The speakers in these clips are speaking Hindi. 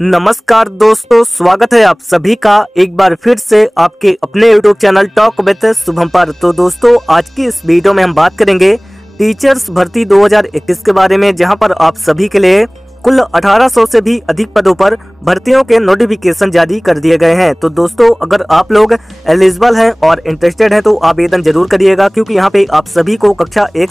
नमस्कार दोस्तों, स्वागत है आप सभी का एक बार फिर से आपके अपने YouTube channel talk with Shubham पर। तो दोस्तों, आज की इस वीडियो में हम बात करेंगे टीचर्स भर्ती 2021 के बारे में, जहाँ पर आप सभी के लिए कुल 1800 से भी अधिक पदों पर भर्तियों के नोटिफिकेशन जारी कर दिए गए हैं। तो दोस्तों, अगर आप लोग एलिजिबल हैं और इंटरेस्टेड हैं तो आवेदन ज़रूर करिएगा, क्योंकि यहाँ पे आप सभी को कक्षा एक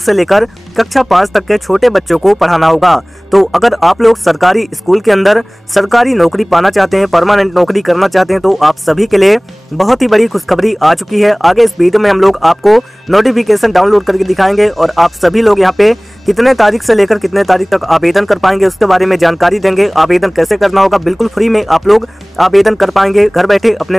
से लेकर कक्षा पाँच तक के छोटे बच्चों को पढ़ाना होगा। तो अगर आप लोग सरकारी स्कूल के अंदर सरकारी नौकरी पाना चाहते हैं परमानेंट नौकरी करना चाहते हैं तो आप सभी के लिए बहुत ही बड़ी खुशखबरी आ चुकी है। आगे इस वीडियो में हम लोग आपको नोटिफिकेशन डाउनलोड करके दिखाएँगे और आप सभी लोग यहाँ पे कितने तारीख से लेकर कितने तारीख तक आवेदन कर पाएँगे, उसके बारे में जानकारी देंगे। आवेदन कैसे करना होगा? बिल्कुल फ्री में आप लोग आवेदन कर पाएँगे। घर बैठे अपने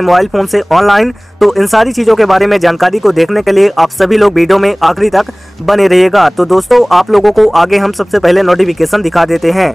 मोबाइल फ़ोन से ऑनलाइन। तो इन सारी चीज़ों के बारे में जानकारी को देखने के लिए आप सभी लोग वीडियो में आखिरी तक बने रहिएगा। तो दोस्तों, आप लोगों को आगे हम सबसे पहले नोटिफिकेशन दिखा देते हैं।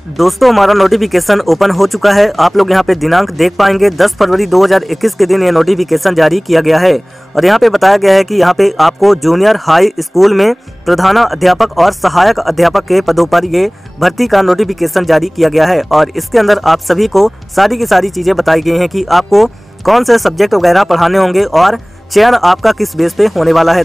दोस्तों, हमारा नोटिफिकेशन ओपन हो चुका है। आप लोग यहाँ पे दिनांक देख पाएँगे। 10 फरवरी 2021 के दिन ये नोटिफिकेशन जारी किया गया है। और यहाँ पे बताया गया है कि यहाँ पे आपको जूनियर हाई स्कूल में प्रधाना अध्यापक और सहायक अध्यापक के पदों पर ये भर्ती का नोटिफिकेशन जारी किया गया है। और इसके अंदर आप सभी को सारी की सारी चीज़ें बताई गई है की आपको कौन से सब्जेक्ट वगैरह पढ़ाने होंगे और चयन आपका किस बेस पे होने वाला है।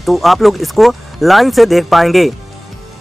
तो आप लोग इसको लाइन से देख पाएँगे।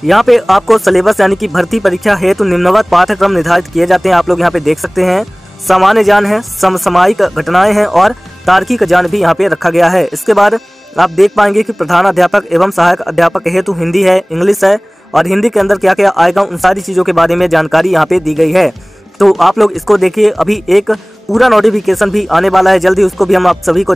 यहाँ पे आपको सिलेबस यानी कि भर्ती परीक्षा हेतु निम्नवत पाठ्यक्रम निर्धारित किए जाते हैं। आप लोग यहाँ पे देख सकते हैं। सामान्य ज्ञान है, समसामयिक घटनाएँ हैं और तार्किक ज्ञान भी यहाँ पे रखा गया है। इसके बाद आप देख पाएँगे कि प्रधान अध्यापक एवं सहायक अध्यापक हेतु हिंदी है, इंग्लिश है और हिंदी के अंदर क्या क्या आएगा, उन सारी चीज़ों के बारे में जानकारी यहाँ पे दी गई है। तो आप लोग इसको देखिए। अभी एक पूरा नोटिफिकेशन भी आने वाला है। जल्दी उसको भी हम आप सभी को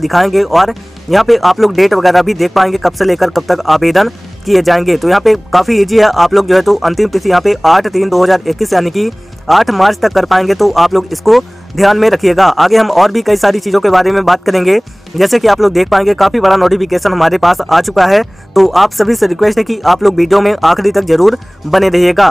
दिखाएँगे और यहाँ पे आप लोग डेट वगैरह भी देख पाएँगे कब से लेकर कब तक आवेदन। किए जाएँगे। तो यहाँ पे काफ़ी इजी है। आप लोग जो है तो अंतिम तिथि यहाँ पे आठ तीन दो यानी कि आठ मार्च तक कर पाएँगे। तो आप लोग इसको ध्यान में रखिएगा। आगे हम और भी कई सारी चीज़ों के बारे में बात करेंगे। जैसे कि आप लोग देख पाएँगे, काफ़ी बड़ा नोटिफिकेशन हमारे पास आ चुका है। तो आप सभी से रिक्वेस्ट है कि आप लोग वीडियो में आखिरी तक ज़रूर बने रहिएगा।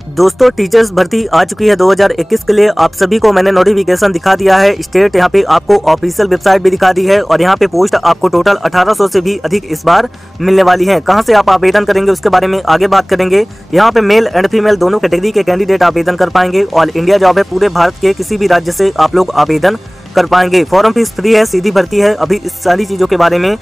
दोस्तों टीचर्स भर्ती आ चुकी है 2021 के लिए। आप सभी को मैंने नोटिफिकेशन दिखा दिया है। स्टेट यहाँ पे आपको ऑफिशियल वेबसाइट भी दिखा दी है और यहाँ पे पोस्ट आपको टोटल 1800 से भी अधिक इस बार मिलने वाली है। कहाँ से आप आवेदन करेंगे, उसके बारे में आगे बात करेंगे। यहाँ पे मेल एंड फीमेल दोनों कैटेगरी के कैंडिडेट आवेदन कर पाएँगे। ऑल इंडिया जॉब है, पूरे भारत के किसी भी राज्य से आप लोग आवेदन कर पाएँगे। फॉर्म फ़ीस फ्री है, सीधी भर्ती है। अभी इस सारी चीज़ों के बारे में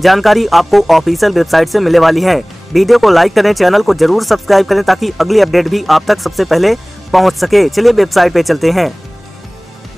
जानकारी आपको ऑफिशियल वेबसाइट से मिलने वाली है। वीडियो को लाइक करें, चैनल को ज़रूर सब्सक्राइब करें ताकि अगली अपडेट भी आप तक सबसे पहले पहुँच सके। चलिए वेबसाइट पे चलते हैं।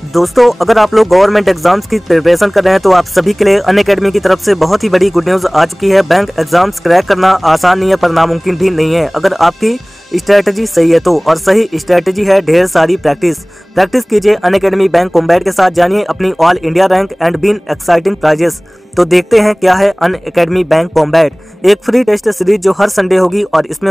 दोस्तों, अगर आप लोग गवर्नमेंट एग्ज़ाम्स की प्रिपरेशन कर रहे हैं तो आप सभी के लिए अन अकेडमी की तरफ़ से बहुत ही बड़ी गुड न्यूज़ आ चुकी है। बैंक एग्ज़ाम्स क्रैक करना आसान नहीं है पर नामुमकिन भी नहीं है। अगर आपकी स्ट्रेटजी सही है तो और सही स्ट्रेटजी है, ढेर सारी प्रैक्टिस। प्रैक्टिस कीजिए, अन अकेडमी बैंक कॉम्बैट के साथ जानिए अपनी all India rank and win exciting prizes. तो देखते हैं क्या है अन अकेडमी बैंक कॉम्बैट। एक फ्री टेस्ट सीरीज़ जो हर संडे होगी, और इसमें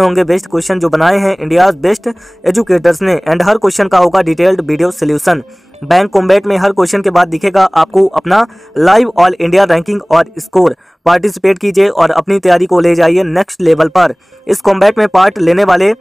होंगे बेस्ट क्वेश्चन जो बनाए हैं इंडिया बेस्ट एजुकेटर्स ने, एंड हर क्वेश्चन का होगा detailed video solution. Bank combat में हर क्वेश्चन के बाद दिखेगा आपको अपना लाइव ऑल इंडिया रैंकिंग और स्कोर। पार्टिसिपेट कीजिए और अपनी तैयारी को ले जाइए नेक्स्ट लेवल पर। इस कॉम्बैट में पार्ट लेने वाले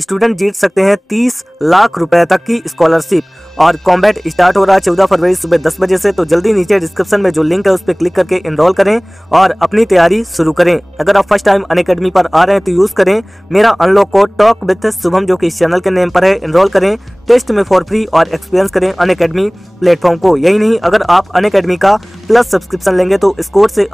स्टूडेंट जीत सकते हैं तीस लाख रुपए तक की स्कॉलरशिप। और कॉम्बैट स्टार्ट हो रहा है चौदह फरवरी सुबह दस बजे से तो जल्दी नीचे डिस्क्रिप्शन में जो लिंक है उस पर क्लिक करके इनरोल करें और अपनी तैयारी शुरू करें। अगर आप फ़र्स्ट टाइम अन अकेडमी पर आ रहे हैं तो यूज़ करें। मेरा unlock code talk with Shubham, जो कि इस चैनल के नेम पर है इनरोल करें। टेस्ट में फॉर फ्री और एक्सपीरियंस करें अन अकेडमी प्लेटफॉर्म को। यही नहीं, अगर आप अन अकेडमी का प्लस सब्सक्रिप्शन लेंगे तो इस कोड से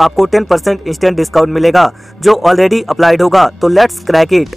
आपको टेन परसेंट इंस्टेंट डिस्काउंट मिलेगा, जो ऑलरेडी अप्लाइड होगा। तो लेट्स क्रैक इट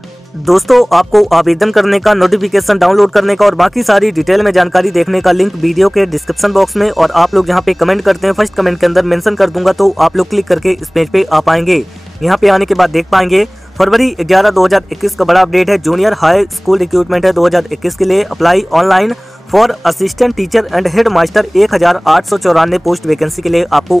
दोस्तों, आपको आवेदन करने का नोटिफिकेशन डाउनलोड करने का और बाकी सारी डिटेल में जानकारी देखने का लिंक वीडियो के डिस्क्रिप्शन बॉक्स में और आप लोग यहाँ पे कमेंट करते हैं फ़र्स्ट कमेंट के अंदर मेंशन कर दूँगा तो आप लोग क्लिक करके इस पेज पे आ पाएँगे। यहाँ पे आने के बाद देख पाएँगे, फरवरी ग्यारह दो का बड़ा अपडेट है। जूनियर हाई स्कूल रिक्रूटमेंट है दो हज़ार इक्कीस के लिए। Apply online for assistant teacher and head master एक हज़ार आठ सौ चौरानवे पोस्ट वैकेंसी के लिए आपको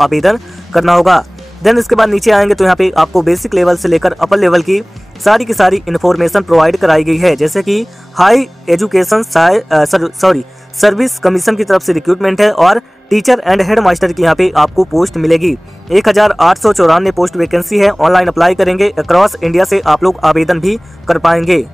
आवेदन करना होगा। देन इसके बाद नीचे आएँगे तो यहाँ पे आपको बेसिक लेवल से लेकर अपर लेवल की सारी की सारी इन्फॉर्मेशन प्रोवाइड कराई गई है। जैसे कि high education sorry service commission की तरफ़ से रिक्रूटमेंट है और टीचर एंड हेड मास्टर की यहाँ पे आपको पोस्ट मिलेगी। एक हज़ार आठ सौ चौरानवे पोस्ट वैकेंसी है। ऑनलाइन अप्लाई करेंगे। अक्रॉस इंडिया से आप लोग आवेदन भी कर पाएँगे।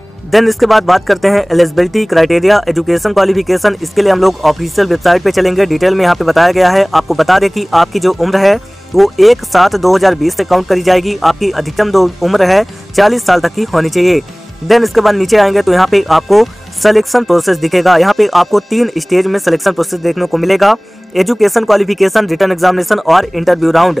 देन इसके बाद बात करते हैं एलिजिबिलिटी क्राइटेरिया एजुकेशन क्वालिफिकेशन इसके लिए हम लोग ऑफिशियल वेबसाइट पे चलेंगे। डिटेल में यहाँ पे बताया गया है। आपको बता दें कि आपकी जो उम्र है वो एक सात दो हज़ार बीस से काउंट करी जाएगी। आपकी अधिकतम उम्र है, चालीस साल तक की होनी चाहिए। देन इसके बाद नीचे आएँगे तो यहाँ पे आपको सिलेक्शन प्रोसेस दिखेगा। यहाँ पे आपको तीन स्टेज में सिलेक्शन प्रोसेस देखने को मिलेगा। एजुकेशन क्वालिफिकेशन रिटर्न एग्जामिनेशन और इंटरव्यू राउंड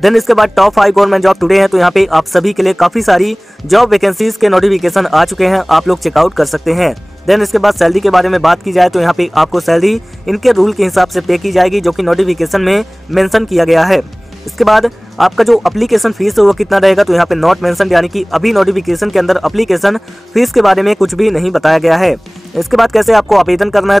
देन इसके बाद top five government job today हैं तो यहाँ पे आप सभी के लिए काफ़ी सारी जॉब वैकेंसीज के नोटिफिकेशन आ चुके हैं। आप लोग चेकआउट कर सकते हैं। देन इसके बाद सैलरी के बारे में बात की जाए तो यहाँ पे आपको सैलरी इनके रूल के हिसाब से पे की जाएगी, जो कि नोटिफिकेशन में मेंशन किया गया है। इसके बाद आपका जो अप्लीकेशन फ़ीस है वो कितना रहेगा तो यहाँ पे नॉट मेंशन यानी कि अभी नोटिफिकेशन के अंदर अप्लीकेशन फ़ीस के बारे में कुछ भी नहीं बताया गया है। इसके बाद कैसे आपको आवेदन करना है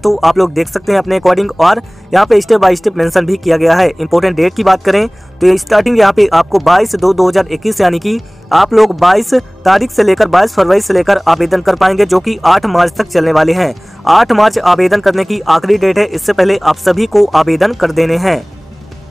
तो आप लोग देख सकते हैं अपने अकॉर्डिंग और यहाँ पे स्टेप बाय स्टेप मेंशन भी किया गया है। इंपॉर्टेंट डेट की बात करें तो स्टार्टिंग यहाँ पे आपको 22 दो 2021 यानी कि आप लोग 22 तारीख से लेकर 22 फरवरी से लेकर आवेदन कर पाएँगे, जो कि 8 मार्च तक चलने वाले हैं। 8 मार्च आवेदन करने की आखिरी डेट है, इससे पहले आप सभी को आवेदन कर देने हैं।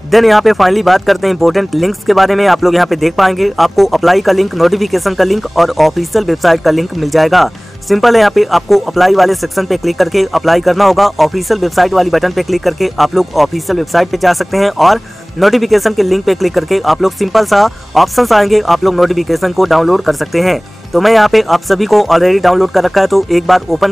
देन यहाँ पे फाइनली बात करते हैं इंपॉर्टेंट लिंक्स के बारे में। आप लोग यहाँ पे देख पाएँगे। आपको अप्लाई का लिंक नोटिफिकेशन का लिंक और ऑफिशियल वेबसाइट का लिंक मिल जाएगा। सिंपल है यहाँ पे। आपको अप्लाई वाले सेक्शन पे क्लिक करके अप्लाई करना होगा। ऑफिशियल वेबसाइट वाली बटन पे क्लिक करके आप लोग ऑफिशियल वेबसाइट पे जा सकते हैं और नोटिफिकेशन के लिंक पे क्लिक करके आप लोग सिंपल सा ऑप्शन आएँगे। आप लोग नोटिफिकेशन को डाउनलोड कर सकते हैं। तो मैं यहाँ पे आप सभी को ऑलरेडी डाउनलोड कर रखा है। तो एक बार ओपन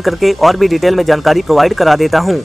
करके और भी डिटेल में जानकारी प्रोवाइड करा देता हूँ।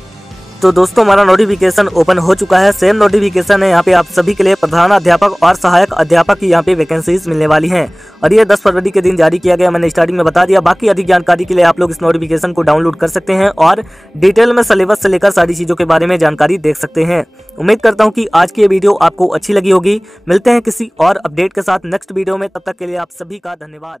तो दोस्तों, हमारा नोटिफिकेशन ओपन हो चुका है। सेम नोटिफिकेशन है यहाँ पे आप सभी के लिए प्रधान अध्यापक और सहायक अध्यापक की यहाँ पे वैकेंसीज मिलने वाली हैं। और ये 10 फरवरी के दिन जारी किया गया, मैंने स्टार्टिंग में बता दिया। बाकी अधिक जानकारी के लिए आप लोग इस नोटिफिकेशन को डाउनलोड कर सकते हैं और डिटेल में सिलेबस से लेकर सारी चीज़ों के बारे में जानकारी देख सकते हैं। उम्मीद करता हूँ की आज की ये वीडियो आपको अच्छी लगी होगी। मिलते हैं किसी और अपडेट के साथ नेक्स्ट वीडियो में। तब तक के लिए आप सभी का धन्यवाद।